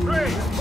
Three,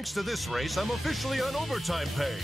Thanks to this race, I'm officially on overtime pay.